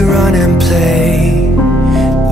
to run and play.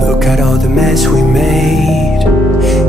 Look at all the mess we made.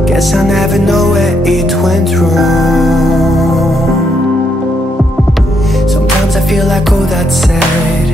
Guess I'll never know where it went wrong. Sometimes I feel like all that's said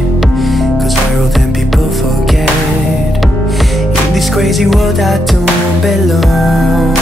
Cause viral then people forget? In this crazy world I don't belong.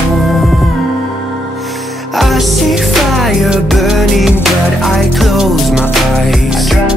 I see fire burning but I close my eyes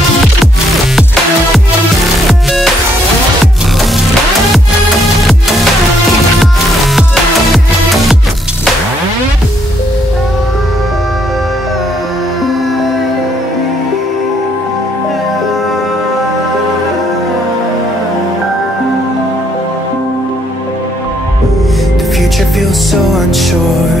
Feels so unsure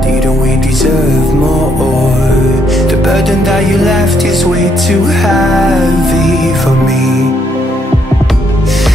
Didn't we deserve more? The burden that you left is way too heavy for me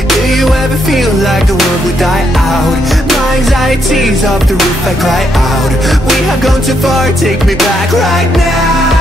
Do you ever feel like the world would die out? My anxiety's off the roof, I cry out We have gone too far, take me back right now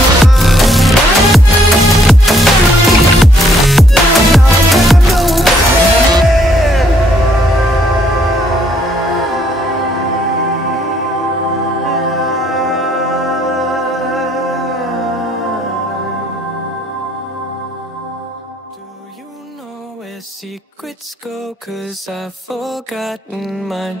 secrets go? Cause I've forgotten mine.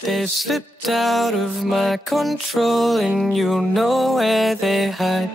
They've slipped out of my control, and you know where they hide.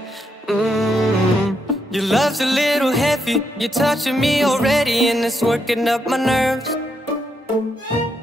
mm Your love's a little heavy, you're touching me already, and it's working up my nerves.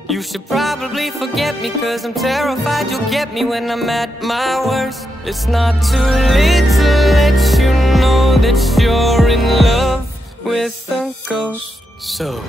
You should probably forget me, cause I'm terrified you'll get me when I'm at my worst. It's not too late to let you know that you're in love with a ghost. So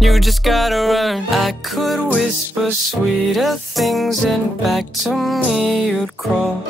You just gotta run. I could whisper sweeter things, and back to me you'd crawl.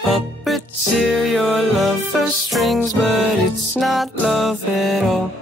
Puppeteer your love for strings, but it's not love at all.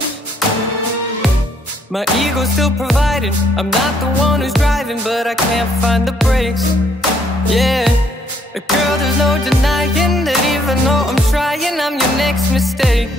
My ego's still providing. I'm not the one who's driving, but I can't find the brakes. Yeah. A girl, there's no denying that even though I'm trying, I'm your next mistake.